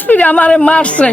ফিরে আমারে মারছে।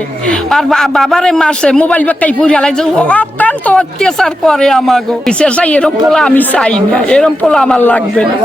আর বাবারে মারছে, মোবাইল বেকাই পুরি হালাইছে অত্যন্ত অত্যাচার করে আমাকে বিশেষ এরম পোলা আমি চাই না, এরম পোলা আমার লাগবে না।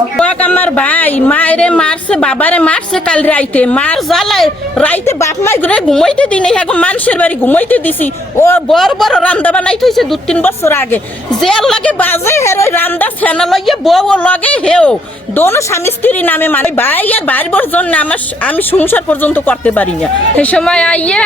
আমার ভাই, মায়েরে মারছে, বাবারে মারছে কাল রাইতে। মার জ্বালায় রাইতে বাপ মাই ঘুরে ঘুমাইতে দিনে এখন মানুষের বাড়ি ঘুমাইতে দিছি। ও বড় বড় রান্দা বানাই থইছে দু তিন বছর আগে। যে লাগে বাজে হের, ওই রান্দা ফেনা লইয়ে বউ লগে হেও। দোনো স্বামী স্ত্রী নামে মানে ভাই আর বোর জন্য আমার আমি সংসার পর্যন্ত করতে পারি না। সে সময় আইয়ে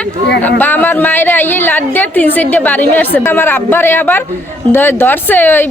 বা আমার মায়ের আইয়ে লাড দিয়ে তিন চারটে বাড়ি মেরছে আমার আব্বারে আবার ধরছে ওই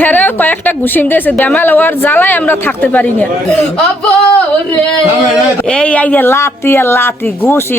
হেরে কয়েকটা ঘুষিম দিয়েছে। বেমাল হওয়ার জ্বালায় আমরা থাকতে পারি না। এই আইয়ে লাতি আর লাতি ঘুষি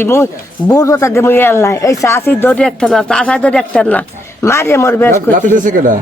এলাই এই চাষি দড়ি একটা না চাষাই দড়ি একটা না। মারিয়ে মোর বেশ রাতে দিয়েছে কেডা?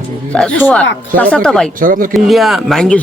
চাষা তো ভাই। ইন্ডিয়া ভাঙ্গি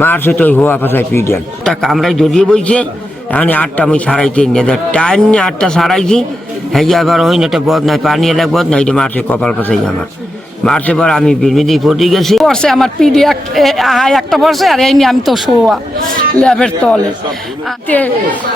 মারছে তো হওয়া পাশায় পিডিয়ান তা কামড়াই জড়িয়ে বইছে এখন আটটা আমি সারাইতে টাইম নিয়ে আটটা সারাইছি হ্যাঁ আবার ওই একটা বদ নাই, পানি এলাক বদ নাই মারছে কপাল পাশাই আমার। মারছে পর আমি বিরমিদি পটে গেছি। পড়ছে আমার পিডি একটা পড়ছে, আর এই নিয়ে আমি তো শোয়া, ল্যাবের তলে।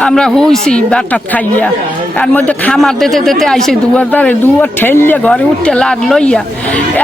আমরা হইছি বাটাত খাইয়া। তার মধ্যে খামার দিতে দিতে আইসে দুয়ার দ্বারে দুয়ার ঠেললে ঘরে উঠতে লাদ লইয়া,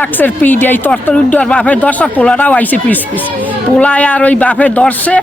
একসের পিডি এই তরতর উদ্ধার বাপের দশটার পোলাটাও আইসে পিস পিস। পোলায় আর ওই বাপের দর্শে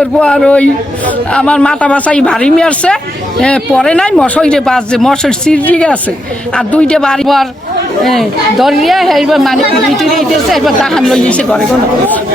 এরপর ওই আমার মাথা বাসাই ভারী মেরছে পরে নাই মশাইরে বাজছে মশাই সিরজি গেছে আর দুইটা বাড়ি পর দরিয়া, এইবার মানে পিড়ি দিয়েছে এবার দাহান লই দিয়েছে ঘরে কোনো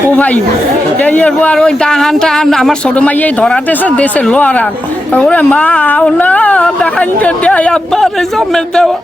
ও ভাই এরপর ওই দাহান টাহান আমার ছোট মাইয়াই ধরা দিয়েছে দেশে লড়ান ওরে মা আও না দাহানকে দেয় আব্বারে জমে দেওয়া।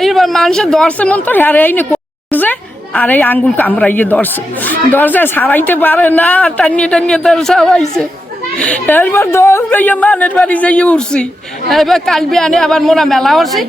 এইবার মানুষের দর্শে মন তো যে আর এই আঙ্গুল কামড়াইয়ে ধরছে। ধরছে, সারাইতে পারে না, টানিয়ে টানিয়ে ধর সারাইছে। এরপর দশ গাইয়া মানের বাড়ি যাই উঠছি। এবার কালবে আনে আবার মোরা মেলা হচ্ছে।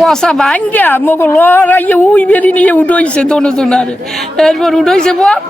কষা ভাঙ্গা মোক লড়াইয়ে উই বেরি নিয়ে উঠোইছে দোনো জোনারে। এরপর উঠইছে বল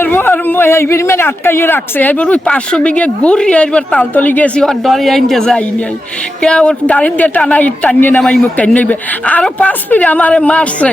এরপর এইবার মানে আটকাইয়ে রাখছে। এরপর ওই পাঁচশো বিঘে ঘুরি এরপর তালতলি গেছি ওর ডরে আইনতে যাই নাই। কে ওর গাড়ির দিয়ে টানাই টানিয়ে নামাই মুখ কেন নেবে? আরও পাঁচ ফিরে আমারে মারছে।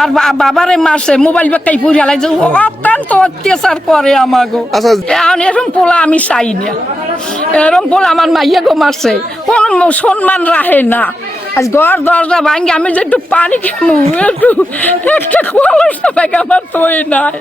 আর বাবারে মারছে মোবাইল বেকাই পুরি হালাইছে অত্যন্ত অত্যাচার করে আমাকে আচ্ছা। এখন এরকম পোলা আমি চাই না। এরকম পোলা আমার মাইয়া গো মারছে। কোন সম্মান রাহে না। আজ ঘর দরজা ভাঙ্গি, আমি যে একটু পানি খামু, একটু, একটা কলস ব্যাগ আমার তোই নাই।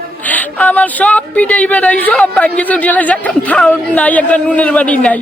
আমার সব পিঠেই বেড়াই, সব ভাঙ্গি চুটিলে এখন থাও নাই, একটা নুনের বাড়ি নাই।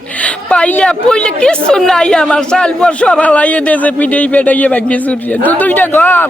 পাইলে, পুইলে কিছু নাই আমার চাল পর সব হালাইয়ে দিয়েছে পিঠেই বেড়াইয়ে ভাঙ্গি চুটিয়ে দু দুইটা ঘর,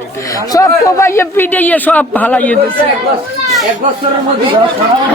সব কোবাইয়ে পিঠেইয়ে সব হালাইয়ে দিয়েছে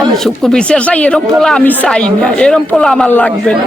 আমি শুক্র বিশ্বাস চাই, এরম পোলা আমি চাই না, এরম পোলা আমার লাগবে না।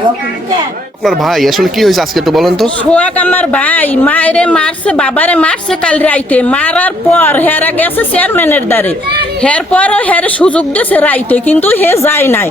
আপনার ভাই আসলে কি হয়েছে আজকে একটু বলেন তো? সোহাগ আমার ভাই মায়েরে মারছে বাবারে মারছে কাল রাইতে। মারার পর হেরা গেছে চেয়ারম্যানের দ্বারে। হের পরও হেরে সুযোগ দিয়েছে রাইতে, কিন্তু হে যায় নাই।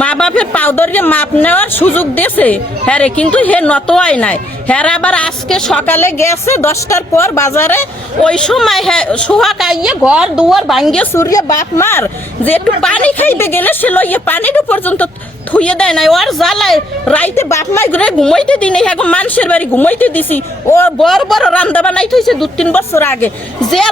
মা বাপের পাউডারে মাপ নেওয়ার সুযোগ দিয়েছে হ্যারে কিন্তু হে নতোয়াই নাই। হেরা আবার আজকে সকালে গেছে, দশটার পর বাজারে। ওই সময় হ্যাঁ সোহাগ আইয়ে ঘর দুয়ার ভাঙ্গিয়ে সুরিয়ে বাপ মার যে একটু পানি খাইতে গেলে সে লইয়ে পানিটা পর্যন্ত থুয়ে দেয় নাই। ওর জ্বালায় রাইতে বাপ মাই ঘুরে ঘুমাইতে দিনে এখন মানুষের বাড়ি ঘুমাইতে দিছি। ও বড় বড় রান্দা বানাই থইছে দু তিন বছর আগে। যে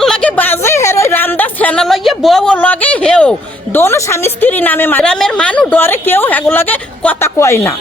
লাগে বাজে হের ওই রান্দা ফেনা লইয়ে বউ লগে হেও। দোনো স্বামী স্ত্রী নামে গ্রামের মানুষ ডরে কেউ হেগো লগে কথা কয় না।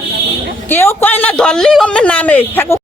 কেউ কয় না ধরলেই অমে নামে হেগো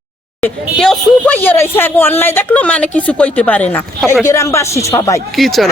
কেউ চুপ হইয়ে রয়েছে এক অন্যায় দেখল মানে কিছু কইতে পারে না। এই গ্রামবাসী সবাই।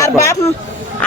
আর বাপ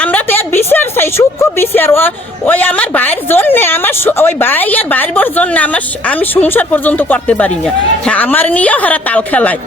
আমরা তো আর বিচার চাই সূক্ষ্ম বিচার। ও- ওই আমার ভাইয়ের জন্য আমার ওই ভাই আর ভাইয়ের জন্য আমার আমি সংসার পর্যন্ত করতে পারি না। হ্যাঁ আমার নিয়েও হারা তাল খেলায়।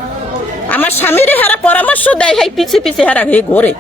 আমার স্বামীর হারা পরামর্শ দেয়, হাই পিছে পিছে হারা হয়ে ঘোরে।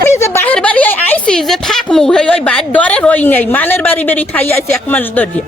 আমি যে বাহের বাড়ি আইছি যে থাকমু হই ওই বাইর ডরে রই নাই, মানের বাড়ি বেরি খাই আইছি এক মাস ধরে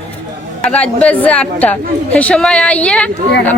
রাত বেজে আটটা। সে সময় আইয়ে,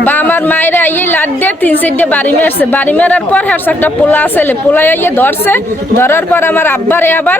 বা আমার মায়ের আইয়ে লাড দিয়ে তিন চারটে বাড়ি মেরছে বাড়ি মেরার পর হ্যার একটা পোলা আসলে পোলাই আইয়ে ধরছে। ধরার পর আমার আব্বারে আবার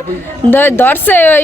ধরছে ওই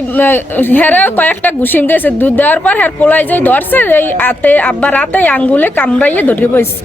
হেরে কয়েকটা ঘুষিম দিয়েছে। দুধ দেওয়ার পর হ্যার পোলাই যে ধরছে, এই আতে আব্বার রাতে আঙ্গুলে কামড়াইয়ে ধরে বইছে।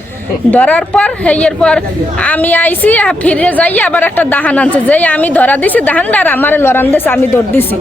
ধরার পর হেয়ের পর আমি আইসি ফিরে যাই, আবার একটা দাহান আনছে। যেই আমি ধরা দিছি, দাহানটা আর আমার লড়ান দিছে, আমি দৌড় দিছি।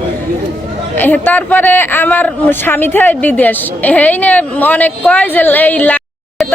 তারপরে আমার স্বামী থাকে বিদেশ। হেইনে অনেক কয় যে, এই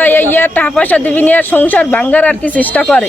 ইয়ে টাকা পয়সা দিবি নিয়ে সংসার ভাঙ্গার আর কি চেষ্টা করে।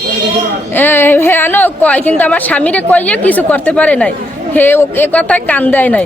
হ্যাঁ আনো কয় কিন্তু আমার স্বামীরে কইয়ে কিছু করতে পারে নাই। হে এ কথায় কান দেয় নাই।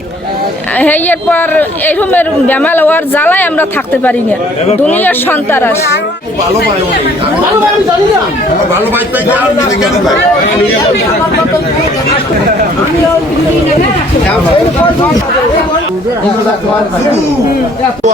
হ্যাঁ এর পর এইরকমের বেমাল হওয়ার জ্বালায় আমরা থাকতে পারি না। দুনিয়ার সন্তারাস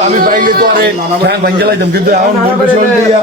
আমি পাইলে তো আরে ফ্যান ভাঙ গেলাইতাম কিন্তু এখন বলবে দিয়া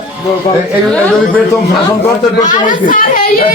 এই- এই এই যদি পেতাম শাসন করতে পেতাম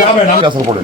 যাবেন আমি কাছে পড়ে।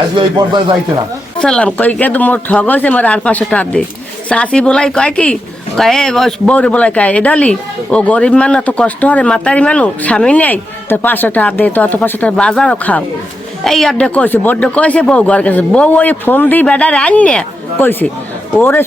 আজকে এই পর্দায় যাইতে না। সালাম কই কে তো মোর ঠগ হয়েছে মোর আর পাঁচশো টাকা দে। চাষি বলাই কয় কি? কয় এ বস বৌরে বলাই কয় এ ডালি ও গরিব মানুষ এত কষ্ট হরে মাতারি মানুষ স্বামী নেই তো পাঁচশো টাকা দে তো অত পাঁচশো টাকা বাজারও খাও। এই অর্ধে কইছে বড্ড কইছে বউ ঘর কাছে বউ ওই ফোন দিয়ে বেড়ারে আননে কইছে ওরে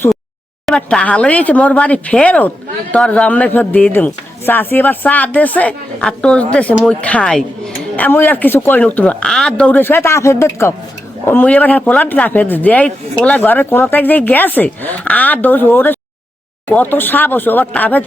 এবার টাহা লইয়েছে মোর বাড়ি ফেরত। তোর জন্মে ফেরত দিয়ে দিম। চাষি এবার চা দেছে আর টোস দেছে, মুই খাই। মুই আর কিছু কই তুমি আর দৌড়েছে তা ফের দেখ ও মুই এবার পোলা তা ফের যে পোলা ঘরে কোনো তাই যে গেছে। আর দৌড় ওরে কত সাবস ওবার তারপর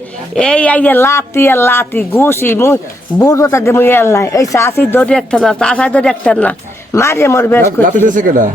এই আইয়ে লাতি আর লাতি, ঘুষি, মুই বুঝতে দে মুই এলাই এই চাষি দৌড়ি একটা না চাষাই দৌড়ি একটা না। মারিয়ে মোর বেশ লাঠি দিয়েছে কেডা?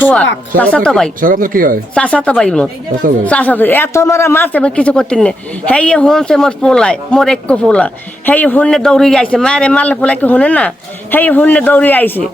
শোয়া চাষা তো ভাই। সব আপনার কি হয়? ভাই মোর। চাচা তো এত মারা মারছে আমি কিছু করতে নে। হেই হুনছে মোর পোলাই মোর এক পোলা। হেই হুননে দৌড়ি আইছে। মারে মারলে পোলা কি হুনে না? হেই হুননে দৌড়ি আইছে।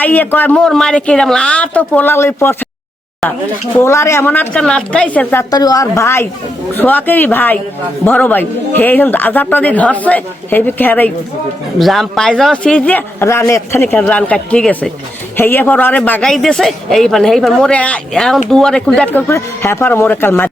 আইয়ে কয় মোর মারে কিরাম আর তো পোলা লই পড় পোলারে এমন আটকা নাটকাইছে, তার তোর ভাই সোয়াকেরই ভাই, বড় ভাই। সেই আজারটা দিয়ে ধরছে সেই খেয়ারে জাম পাই যাওয়া সিজ দিয়ে রানে একখানি রান কাটতে গেছে। সেই এরপর আরে বাগাই দিয়েছে, এই পান এই পান, মোরে এখন দুয়ারে কুলদাট করে পার মোরে কাল মার।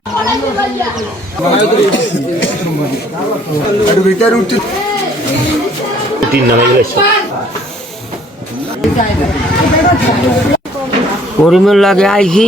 করিমের লাগে আইছি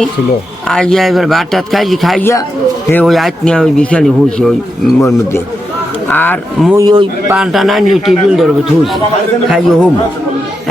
আইয়া এবার ভাত টাত খাইছি খাইয়া হে ওই আইত নিয়ে ওই বিছানি হয়েছে ওই মোর মধ্যে। আর মুই ওই পানটা না নিয়ে টেবিল ধরবে থুইছি খাইয়ে হোম।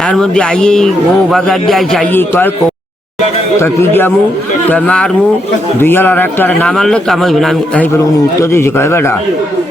এর মধ্যে আইয়েই ও বাজার দিয়ে আইছে আইয়েই কয় তা পিডিয়ামু তা মারমু দুই হাজার একটা না মারলে কামাইবে না আমি এইবার উনি উত্তর দিয়েছি কয় বেটা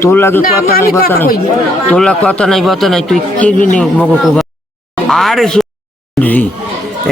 তোর লাগে কথা নাই কথা নাই। তোর লাগে কথা নাই কথা নাই তুই কে মগো কোবা আরে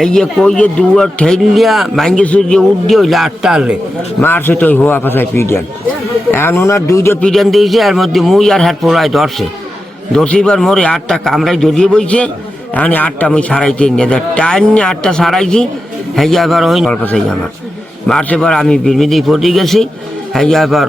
এই যে কই যে দুয়ার ঠেলিয়া ভাঙ্গে সূর্য উঠে ওই লাটটা আনলে মারছে তো হওয়া পাশায় পিডিয়ান। এখন ওনার দুইটা পিডিয়ান দিয়েছে এর মধ্যে মুই আর হাত পোড়ায় ধরছে। ধরছিবার মোরে আটটা কামড়াই জড়িয়ে বইছে। এখন আটটা আমি সারাইতে নিয়ে টাইম নিয়ে আটটা সারাইছি হ্যাঁ এবার ওই অল্প চাই আমার। মারছে পর আমি বিরমিদি পটে গেছি। হ্যাঁ এবার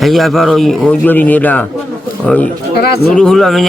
হ্যাঁ এবার ওই ওই জড়ি নিয়ে ওই নুরুহুল আমি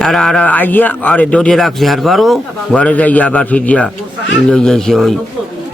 আর আর আইয়া আরে দৌড়ে রাখছে আর পারো? ঘরে যাই আবার ফিরিয়া লই যাইছে ওই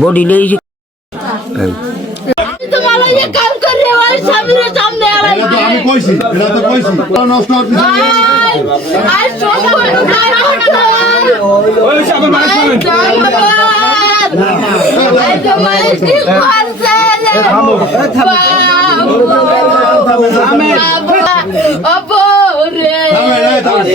বডি লইছে এই।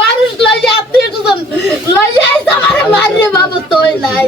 মানুষ লইয়া আত্মীয় লইয়া আমার মারিয়ে বাবা তোই নাই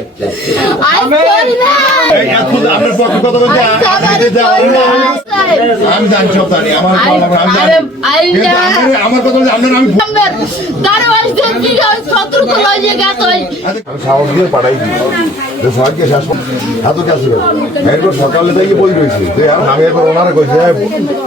আপনার পক্ষে কথা বলতে আমি দিতে পারি না আমি জানি সব জানি আমার আমি আমার কথা আমি তার বয়সে কি শত্রু তো লইয়া গেছে আমি সাহস দিয়ে পাঠাই দিই যে সবাইকে শেষ হাতও কাছে এরপর সকালে যাই বই রয়েছে যে আমি একবার ওনারা কইছে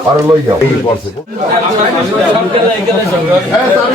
আর লই যাও এই করছে হ্যাঁ, হ্যাঁ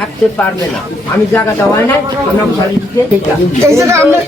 থাকতে পারবে না আমি জায়গাটা হয় না আমরা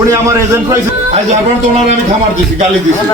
উনি আমার এজেন্ট পাইছে। আজ আপনার তো ওনার আমি খামার দিছি গালি দিছি।